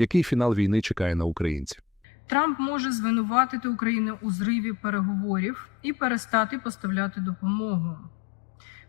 Який фінал війни чекає на українців? Трамп може звинуватити Україну у зриві переговорів і перестати поставляти допомогу,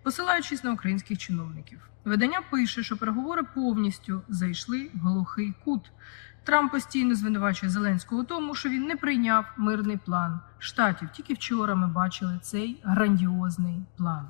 посилаючись на українських чиновників. Видання пише, що переговори повністю зайшли в глухий кут. Трамп постійно звинувачує Зеленського у тому, що він не прийняв мирний план штатів. Тільки вчора ми бачили цей грандіозний план.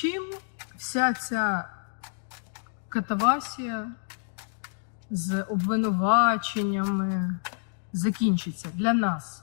Чим вся ця катавасія з обвинуваченнями закінчиться для нас?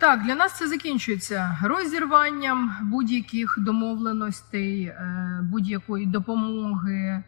Так, для нас це закінчується розірванням будь-яких домовленостей, е, будь-якої допомоги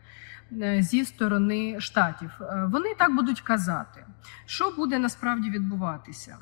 е, зі сторони штатів. Е, Вони так будуть казати. Що буде насправді відбуватися?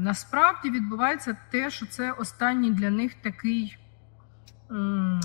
Насправді відбувається те, що це останній для них такий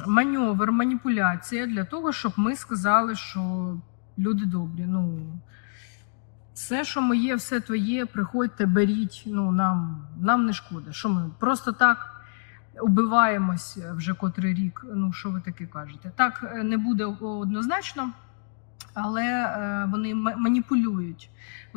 маневр, маніпуляція для того, щоб ми сказали, що люди добрі. Ну все, що моє, все твоє, приходьте, беріть. Ну нам, нам не шкода. Що ми просто так убиваємось вже котрий рік. Ну що ви таке кажете? Так е, не буде однозначно, але е, вони ма- маніпулюють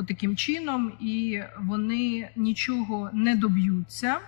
таким чином, і вони нічого не доб'ються,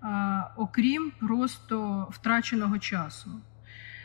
а, окрім просто втраченого часу.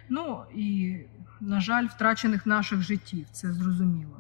Ну і, на жаль, втрачених наших життів, це зрозуміло.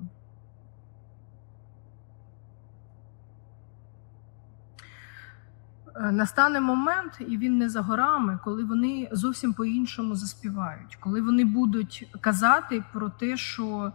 Настане момент, і він не за горами, коли вони зовсім по-іншому заспівають, коли вони будуть казати про те, що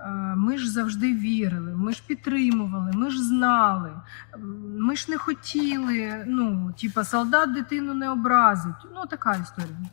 е, ми ж завжди вірили, ми ж підтримували, ми ж знали, ми ж не хотіли. Ну, типа, солдат дитину не образить. Ну, така історія.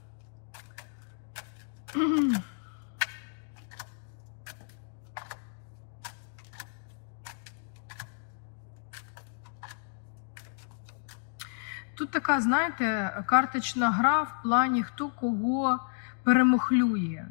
Тут така, знаєте, карточна гра в плані хто кого перемухлює,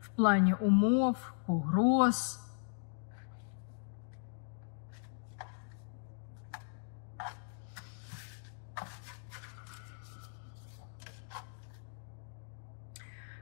в плані умов, погроз.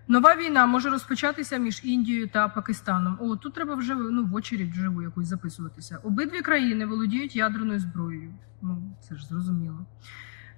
Нова війна може розпочатися між Індією та Пакистаном. О, тут треба вже ну, в очередь вживу якусь записуватися. Обидві країни володіють ядерною зброєю. Ну, це ж зрозуміло.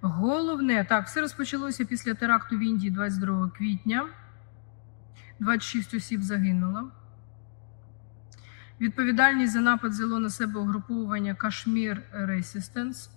Головне, так, все розпочалося після теракту в Індії 22 квітня. 26 осіб загинуло. Відповідальність за напад взяло на себе угруповування Кашмір Resistance.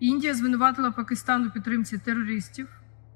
Індія звинуватила Пакистан у підтримці терористів,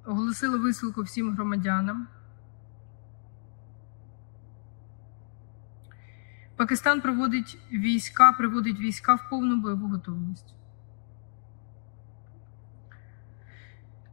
оголосила висилку всім громадянам. Пакистан проводить війська, приводить війська в повну бойову готовність.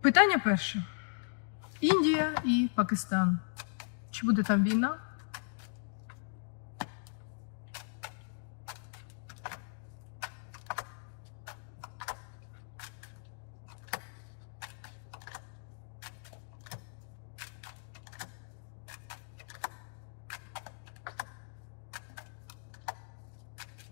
Питання перше: Індія і Пакистан. Чи буде там війна?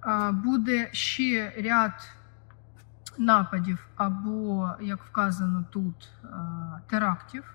А, Буде ряд нападів або, як вказано тут, терактів.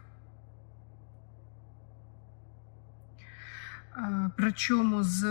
Причому з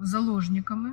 заложниками.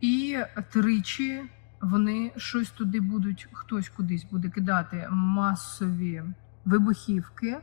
І тричі вони щось туди будуть, хтось кудись буде кидати масові вибухівки.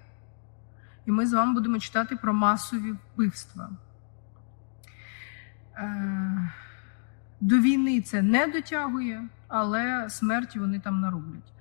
І ми з вами будемо читати про масові вбивства. Е, До війни це не дотягує, але смерті вони там нароблять.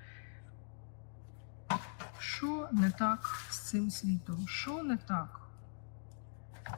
Що не так з цим світом? Що не так?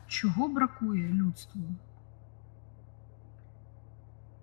Чого бракує людству?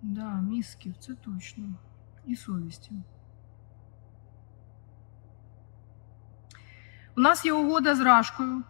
Да, мізків, це точно. І совісті. У нас є угода з Рашкою.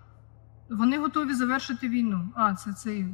Вони готові завершити війну. А, це цей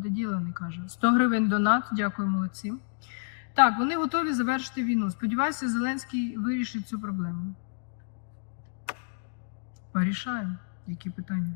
недоділений каже. 100 гривень донат. Дякую, молодці. Так, вони готові завершити війну. Сподіваюся, Зеленський вирішить цю проблему. Порішаємо. Які питання?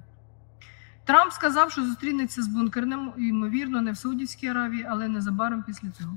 Трамп сказав, що зустрінеться з бункерним, ймовірно, не в Саудівській Аравії, але незабаром після цього.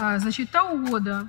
Е, Значить, та угода,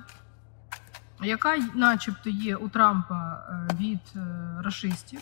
яка начебто є у Трампа е, від е, рашистів,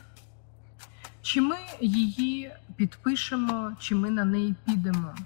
чи ми її підпишемо, чи ми на неї підемо? –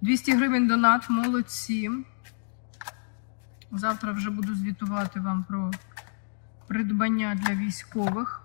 200 гривень донат, молодці. Завтра вже буду звітувати вам про придбання для військових.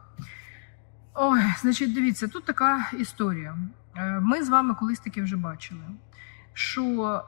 Ой, значить, дивіться, тут така історія. Е, Ми з вами колись таки вже бачили, що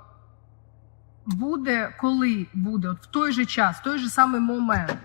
буде, коли буде, от в той же час, в той же самий момент,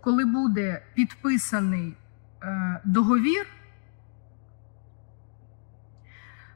коли буде підписаний е, договір,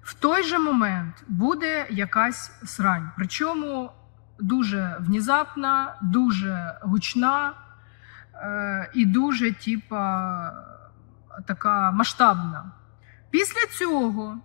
в той же момент буде якась срань. Причому дуже внезапна, дуже гучна е, і дуже, типа, така масштабна. Після цього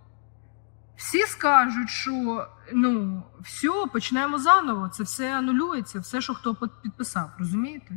всі скажуть, що ну, все, почнемо заново. Це все анулюється, все, що хто підписав, розумієте?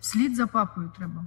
Вслід за папою треба.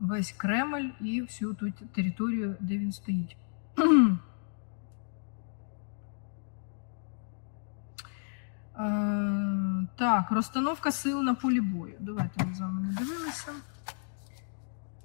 Весь Кремль і всю ту територію, де він стоїть. Так, розстановка сил на полі бою. Давайте ми з вами не дивилися.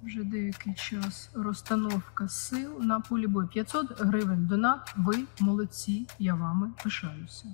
Вже деякий час розстановка сил на полі бою. 500 гривень донат. Ви молодці, я вами пишаюся.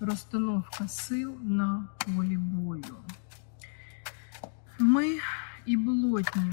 Розстановка сил на полі бою. Ми і болотні.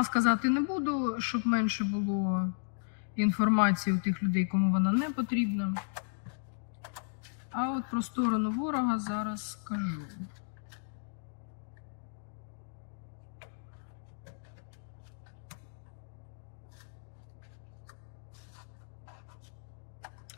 Про нас казати не буду, щоб менше було інформації у тих людей, кому вона не потрібна. А от про сторону ворога зараз скажу.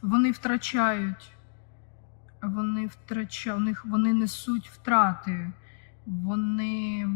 Вони втрачають, вони втрачають, вони несуть втрати, вони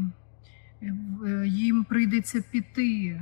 їм прийдеться піти.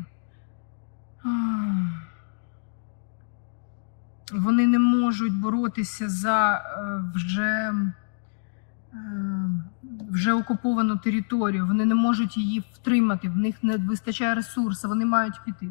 Вони не можуть боротися за е, вже, е, вже окуповану територію. Вони не можуть її втримати. В них не вистачає ресурсу, вони мають піти.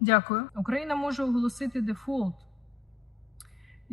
Дякую. Україна може оголосити дефолт.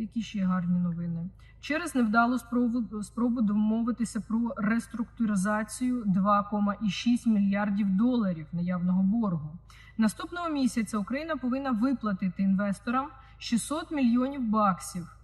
Які ще гарні новини. Через невдалу спробу, спробу домовитися про реструктуризацію 2,6 мільярдів доларів наявного боргу. Наступного місяця Україна повинна виплатити інвесторам 600 мільйонів баксів.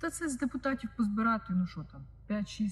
Та це з депутатів позбирати, ну що там, 5-6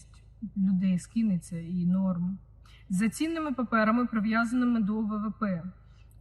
людей скинеться і норм. За цінними паперами, прив'язаними до ВВП.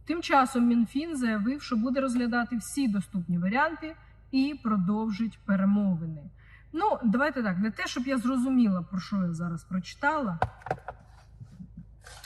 Тим часом Мінфін заявив, що буде розглядати всі доступні варіанти і продовжить перемовини. Ну, давайте так, не те, щоб я зрозуміла, про що я зараз прочитала,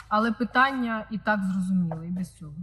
але питання і так зрозуміло, і без цього.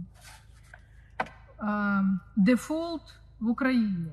Е, Дефолт в Україні.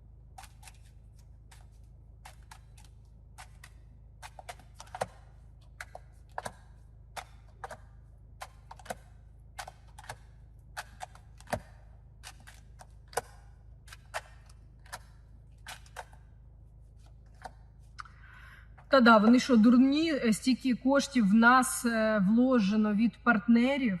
Та да, вони що, дурні, Е, стільки коштів в нас е, вложено від партнерів.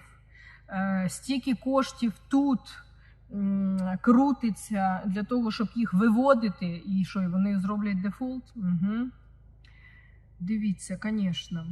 е, стільки коштів тут крутиться для того, щоб їх виводити, і що і вони зроблять дефолт. Угу. Дивіться, звісно.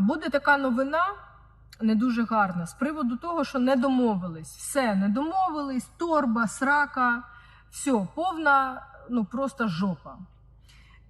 Буде така новина не дуже гарна з приводу того, що не домовились. Все, не домовились, торба, срака, все, повна, ну просто жопа.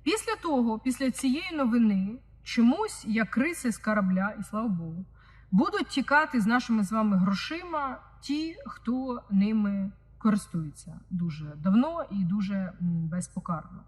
Після того, після цієї новини, чомусь, як криси з корабля, і слава Богу, будуть тікати з нашими з вами грошима ті, хто ними користується дуже давно і дуже безпокарно.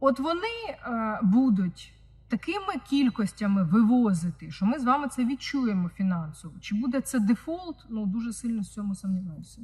От вони е, будуть такими кількостями вивозити, що ми з вами це відчуємо фінансово. Чи буде це дефолт? Ну дуже сильно з цьому сумніваюся.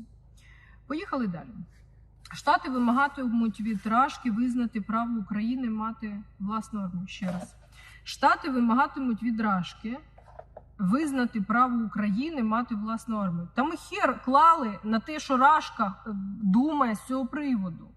Поїхали далі. Штати вимагатимуть від Рашки визнати право України мати власну армію. Ще раз. Штати вимагатимуть від Рашки визнати право України мати власну армію. Та ми хер клали на те, що Рашка е, думає з цього приводу.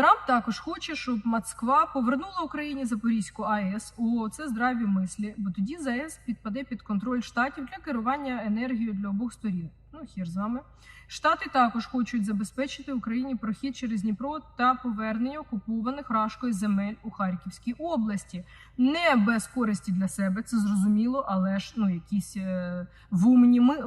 Трамп також хоче, щоб Москва повернула Україні Запорізьку АЕС. О, це здраві мислі, бо тоді ЗАЕС підпаде під контроль штатів для керування енергією для обох сторін. Ну, хір з вами. Штати також хочуть забезпечити Україні прохід через Дніпро та повернення окупованих рашкою земель у Харківській області. Не без користі для себе, це зрозуміло, але ж ну, якісь е, вумні ми-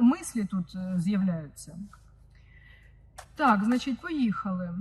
мислі тут е, з'являються. Так, значить, поїхали.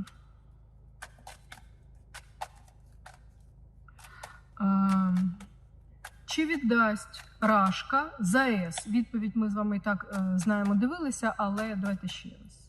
Чи віддасть Рашка ЗАЕС? Відповідь ми з вами і так е, знаємо, дивилися, але давайте ще раз.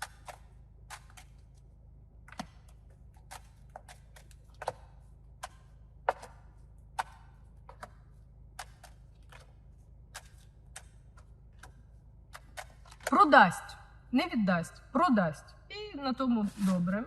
Продасть, не віддасть, продасть. І на тому добре.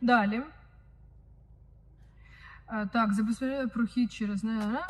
Далі. Е, Так, забезпечує прохід через не,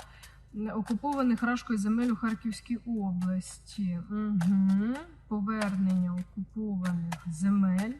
не, окупованих рашкою земель у Харківській області. Угу. Повернення окупованих земель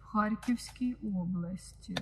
в Харківській області.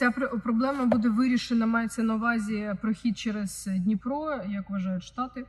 Ця проблема буде вирішена, мається на увазі прохід через Дніпро, як вважають штати.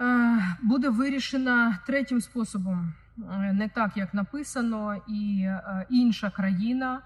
Е, Буде вирішена третім способом, Е, не так, як написано, і е, інша країна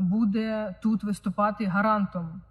буде тут виступати гарантом.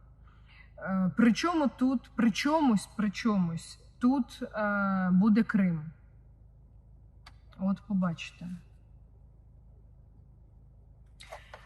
Причому тут, при чомусь, при чомусь, тут буде Крим. От побачите.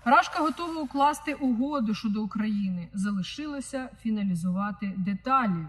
Рашка готова укласти угоду щодо України. Залишилося фіналізувати деталі.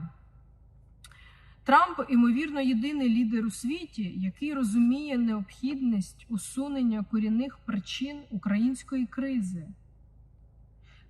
Трамп, ймовірно, єдиний лідер у світі, який розуміє необхідність усунення корінних причин української кризи,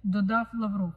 додав Лавров.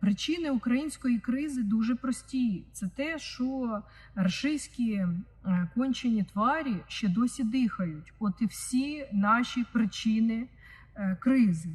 Причини української кризи дуже прості. Це те, що рашистські е, кончені тварі ще досі дихають. От і всі наші причини кризи.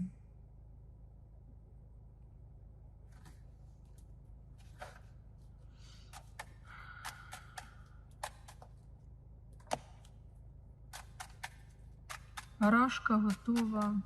Рашка готова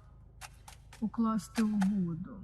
укласти угоду.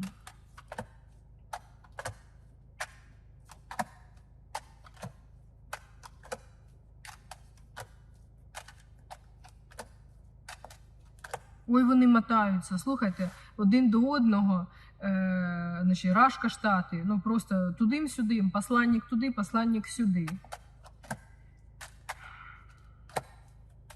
Ой, вони мотаються. Слухайте, один до одного, е, значить, рашка штати. Ну просто туди-сюди, посланник туди, посланник сюди.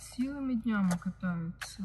Цілими днями катаються.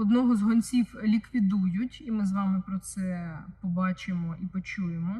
Одного з гонців ліквідують, і ми з вами про це побачимо і почуємо.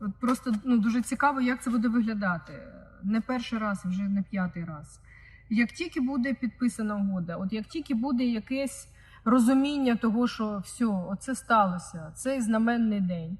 От просто ну, дуже цікаво, як це буде виглядати. Не перший раз, вже не п'ятий раз. Як тільки буде підписана угода, от як тільки буде якесь розуміння того, що все, оце сталося, цей знаменний день.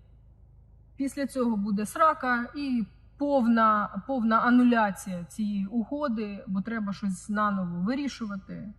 Після цього буде срака і повна, повна ануляція цієї угоди, бо треба щось наново вирішувати,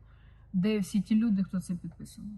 де всі ті люди, хто це підписував.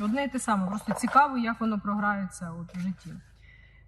Одне і те саме, просто цікаво, як воно програється от в житті.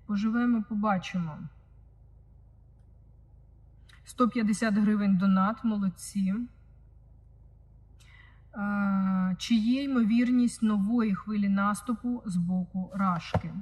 Поживемо, побачимо. 150 гривень донат, молодці. Чи є ймовірність нової хвилі наступу з боку Рашки?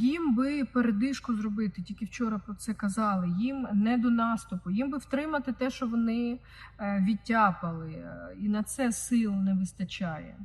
Їм би передишку зробити, тільки вчора про це казали. Їм не до наступу, їм би втримати те, що вони е, відтяпали, е, і на це сил не вистачає.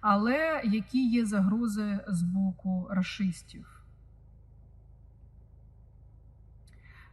Але які є загрози з боку рашистів?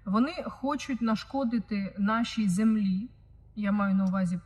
Вони хочуть нашкодити нашій землі. Я маю на увазі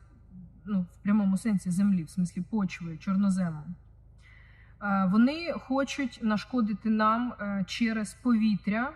ну, в прямому сенсі землі, в смислі почви, чорнозему. Е, Вони хочуть нашкодити нам е, через повітря,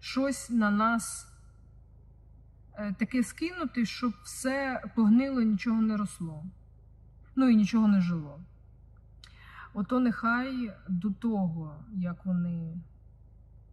щось на нас е, таке скинути, щоб все погнило, нічого не росло. Ну і нічого не жило. Ото нехай до того, як вони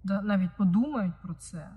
навіть подумають про це,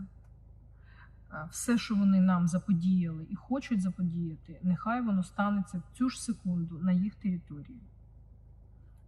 все, що вони нам заподіяли і хочуть заподіяти, нехай воно станеться в цю ж секунду на їх території.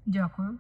Дякую.